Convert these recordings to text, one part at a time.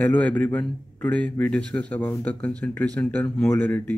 Hello everyone. Today we discuss about the concentration term molarity.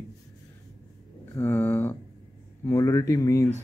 Uh, molarity means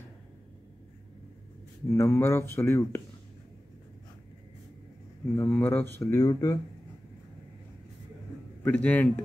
number of solute number of solute present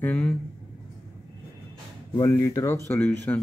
in 1 liter of solution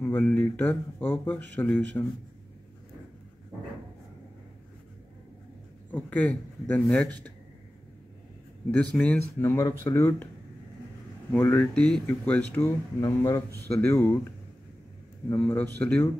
1 liter of solution okay then next. This means number of solute molarity equals to number of solute number of solute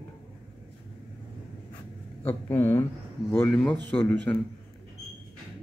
upon volume of solution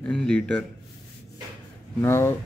in liter. Now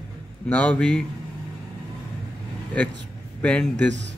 now we expand this.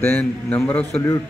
Then number of solute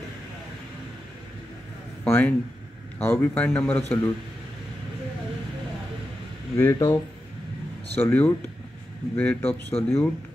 find how we find number of solute weight of solute weight of solute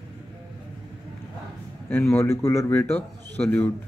and molecular weight of solute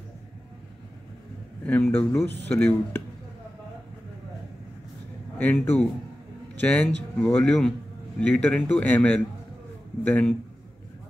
mw solute into change volume liter into ml then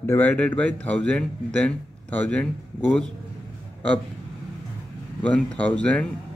divided by 1000 then 1000 goes up. 1000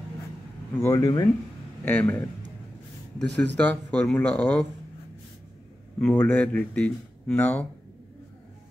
volume in ml this is the formula of molarity. Now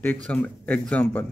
take some example.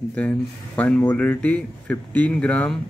Then find molarity 15 gram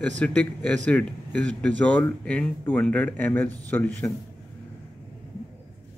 acetic acid is dissolved in 200 ml solution.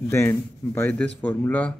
Then by this formula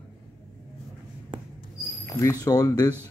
we solve this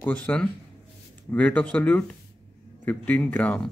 question. Weight of solute 15 gram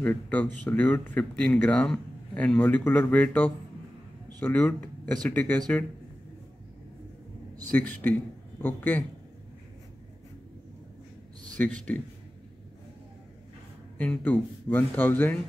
weight of solute 15 gram and molecular weight of solute acetic acid 60 okay 60 into 1000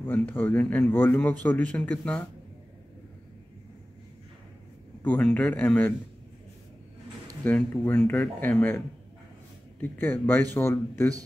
1000 and volume of solution कितना 200 ml then 200 ml ठीक है by solve this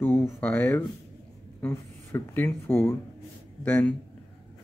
2 5 15 4 then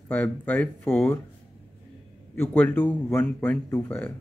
5 by 4 equal to 1.25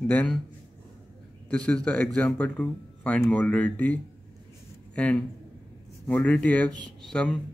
then this is the example to find molarity. And molarity has some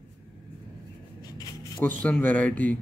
question variety.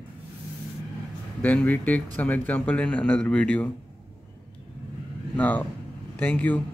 Then we take some example in another video. Now thank you